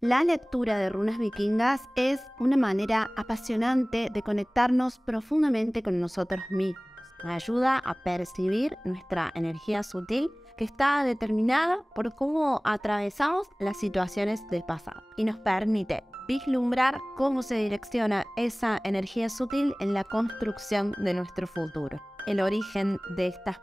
La lectura de runas vikingas es una manera apasionante de conectarnos profundamente con nosotros mismos. Nos ayuda a percibir nuestra energía sutil que está determinada por cómo atravesamos las situaciones del pasado y nos permite vislumbrar cómo se direcciona esa energía sutil en la construcción de nuestro futuro. El origen de estas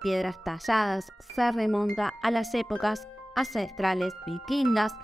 piedras talladas se remonta a las épocas ancestrales vikingas,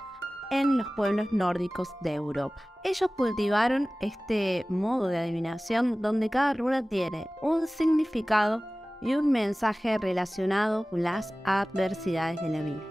en los pueblos nórdicos de Europa. Ellos cultivaron este modo de adivinación donde cada runa tiene un significado y un mensaje relacionado con las adversidades de la vida.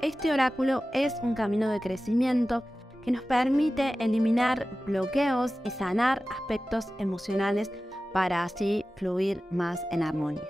Este oráculo es un camino de crecimiento que nos permite eliminar bloqueos y sanar aspectos emocionales para así fluir más en armonía.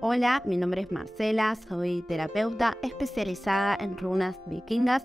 Hola, mi nombre es Marcela, soy terapeuta especializada en runas vikingas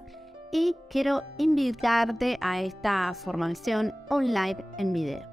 y quiero invitarte a esta formación online en video.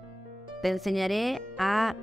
Te enseñaré a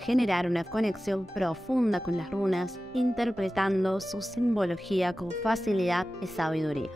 generar una conexión profunda con las runas, interpretando su simbología con facilidad y sabiduría.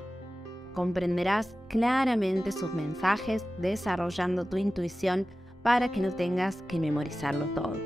Comprenderás claramente sus mensajes desarrollando tu intuición para que no tengas que memorizarlo todo.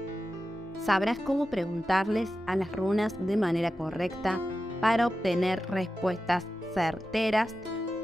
Sabrás cómo preguntarles a las runas de manera correcta para obtener respuestas certeras,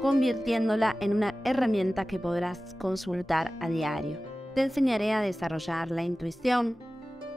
convirtiéndola en una herramienta que podrás consultar a diario. Te enseñaré a desarrollar la intuición,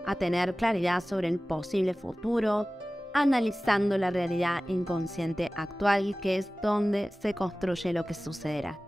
a tener claridad sobre el posible futuro, analizando la realidad inconsciente actual, que es donde se construye lo que sucederá.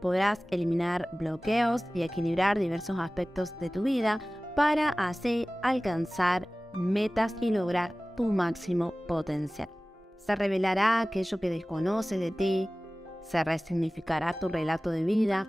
Podrás eliminar bloqueos y equilibrar diversos aspectos de tu vida para así alcanzar metas y lograr tu máximo potencial. Se revelará aquello que desconoces de ti, se resignificará tu relato de vida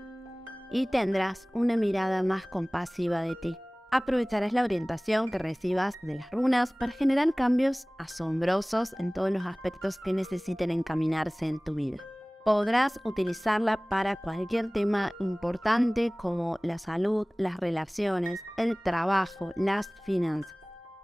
y tendrás una mirada más compasiva de ti. Aprovecharás la orientación que recibas de las runas para generar cambios asombrosos en todos los aspectos que necesiten encaminarse en tu vida. Podrás utilizarla para cualquier tema importante como la salud, las relaciones, el trabajo, las finanzas.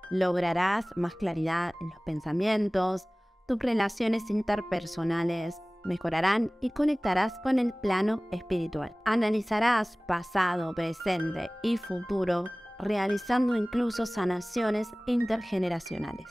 Lograrás más claridad en los pensamientos, tus relaciones interpersonales mejorarán y conectarás con el plano espiritual. Analizarás pasado, presente y futuro, realizando incluso sanaciones intergeneracionales.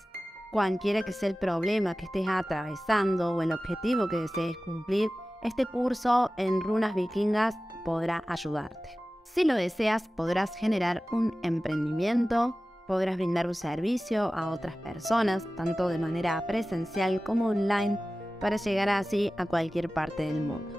Cualquiera que sea el problema que estés atravesando o el objetivo que desees cumplir, este curso en runas vikingas podrá ayudarte. Si lo deseas, podrás generar un emprendimiento, podrás brindar un servicio a otras personas, tanto de manera presencial como online, para llegar así a cualquier parte del mundo.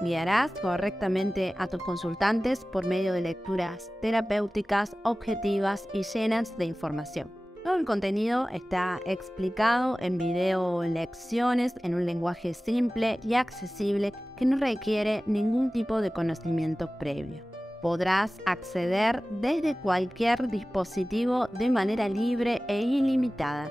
Guiarás correctamente a tus consultantes por medio de lecturas terapéuticas, objetivas y llenas de información. Todo el contenido está explicado en video lecciones en un lenguaje simple y accesible que no requiere ningún tipo de conocimiento previo podrás acceder desde cualquier dispositivo de manera libre e ilimitada.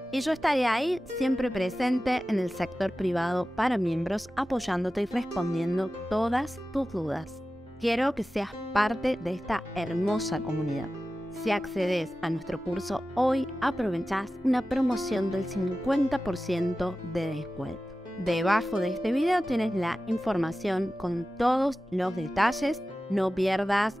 Y yo estaré ahí siempre presente en el sector privado para miembros apoyándote y respondiendo todas tus dudas. Quiero que seas parte de esta hermosa comunidad. Si accedes a nuestro curso hoy, aprovechás una promoción del 50% de descuento. Debajo de este video tienes la información con todos los detalles no pierdas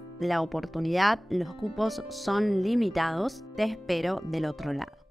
la oportunidad, los cupos son limitados. Te espero del otro lado.